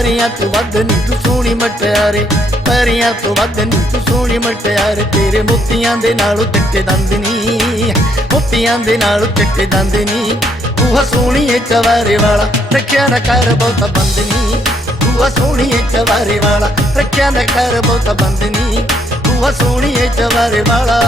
ਪੈਰੀਆਂ ਤੋਂ ਵੱਧ ਨਹੀਂ ਤੂੰ ਸੋਹਣੀ ਮਟਿਆਰੇ, ਪੈਰੀਆਂ ਤੋਂ ਵੱਧ ਨਹੀਂ ਤੂੰ ਸੋਹਣੀ ਮਟਿਆਰੇ, ਤੇਰੇ ਮੋਤੀਆਂ ਦੇ ਨਾਲ ਚਿੱਟੇ ਦੰਦ ਨਹੀਂ ਮੋਤੀਆਂ ਦੇ ਨਾਲੋਂ ਚਿੱਟੇ ਦੰਦ ਨਹੀਂ ਤੂੰ ਆ ਸੋਹਣੀ ਏ ਚਵਾਰੇ ਵਾਲਾ, ਰੱਖਿਆ ਨਾ ਕਰ ਬਹੁਤਾ ਬੰਦ ਨਹੀਂ ਤੂੰ ਆ ਸੋਹਣੀ ਏ ਚਵਾਰੇ ਵਾਲਾ, ਰੱਖਿਆ ਨਾ ਕਰ ਬਹੁਤਾ ਬੰਦ ਨਹੀਂ ਤੂੰ ਆ ਸੋਹਣੀ ਏ ਚਵਾਰੇ ਵਾਲਾ।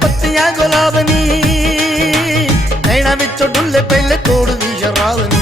ਬੁੱਲ ਗੁਲਾਬ ਪੱਤੀਆਂ ਨੈਣਾ ਵਿੱਚੋਂ ਡੁੱਲੇ ਪਹਿਲੇ ਤੋੜਦੀ ਸ਼ਰਾਬਨੀ।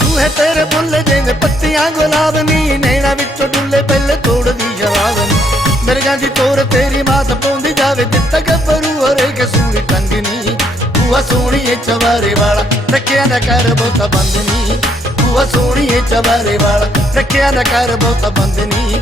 ਸੂਹੇ ਤੇਰੇ ਬੁੱਲ ਜਿਵੇਂ ਪੱਤੀਆਂ ਗੁਲਾਬਨੀ, ਨੈਣਾ ਵਿੱਚੋਂ ਡੁੱਲੇ ਪਹਿਲੇ ਤੋੜਦੀ ਸ਼ਰਾਬਨੀ। ਮਿਰਗਾਂ ਦੀ ਤੋਰ ਤੇਰੀ ਮਾਤ ਪਾਉਂਦੀ ਜਾਵੇ ਜਿੱਤ ਗੱਭਰੂ ਹਰੇ ਕੇ ਸੂਲੀ ਟੰਗਨੀ ਤੂੰ ਸੋਹਣੀ ਏ ਚਵਾਰੇ ਵਾਲਾ, ਰੱਖਿਆ ਨਾ ਕਰ ਬਹੁਤਾ ਬੰਦਨੀ। ਤੂੰ ਸੋਹਣੀ ਏ ਚਵਾਰੇ ਵਾਲਾ, ਰੱਖਿਆ ਨਾ ਕਰ ਬਹੁਤਾ ਬੰਦਨੀ।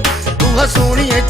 ਤੂੰ ਸੋਹਣੀ ਏ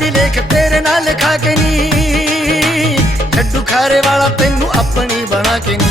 ਆਇਆ ਲੇਖ ਤੇਰੇ ਨਾਲ ਖਾ ਕੇ ਨੀ। ਛੱਡੂ ਖਾਰੇ ਵਾਲਾ ਤੈਨੂੰ ਆਪਣੀ ਬਣਾ ਕੇ ਨੀ।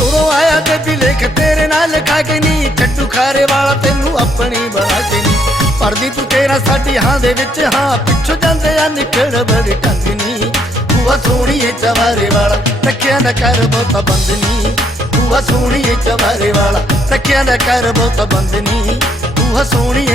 ਉਰੋਂ ਆਇਆ ਤੇ ਵੀ ਲੇਖ ਤੇਰੇ ਨਾਲ ਲਿਖਾ ਕੇ ਨੀ। ਛੱਡੂ ਖਾਰੇ ਵਾਲਾ ਤੈਨੂੰ ਆਪਣੀ ਬਣਾ ਕੇ ਨੀ। ਪਰਦੀ ਤੂੰ ਤੇਰਾ ਸਾਡੀ ਹਾਂ ਦੇ ਵਿੱਚ, ਹਾਂ, ਪਿੱਛੋਂ ਜਾਂਦੇ ਆ ਨਿਕਲ ਬੜੇ ਟੰਗ ਨੀ। ਤੂੰ ਆ ਸੋਹਣੀ ਏ ਚਵਾਰੇ ਵਾਲਾ, ਰੱਖਿਆ ਨਾ ਕਰ ਬਹੁਤਾ ਬੰਦਨੀ ਤੂੰ ਸੋਹਣੀ ਏ ਚਵਾਰੇ ਵਾਲਾ, ਰੱਖਿਆ ਨਾ ਕਰ ਬਹੁਤਾ ਬੰਦਨੀ ਨੀ ਤੂੰ ਆ ਸੋਹਣੀ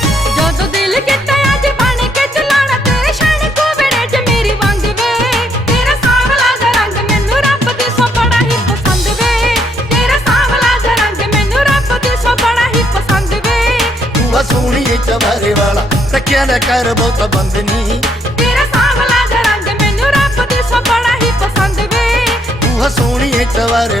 ਪਿਆਰੇ ਵਾਲਾ ਸੱਕਿਆਂ ਦਾ ਕਰ ਬਹੁਤਾ ਬੰਦ ਨਹੀਂ ਤੇਰਾ ਸਾਂਵਲਾ ਦਾ ਮੈਨੂੰ ਰੱਬ ਦੇ ਸੋ ਬੜਾ ਹੀ ਪਸੰਦ ਵੇ। ਤੂੰ ਹਸੋਣੀ ਇੱਕ ਵਾਰੇ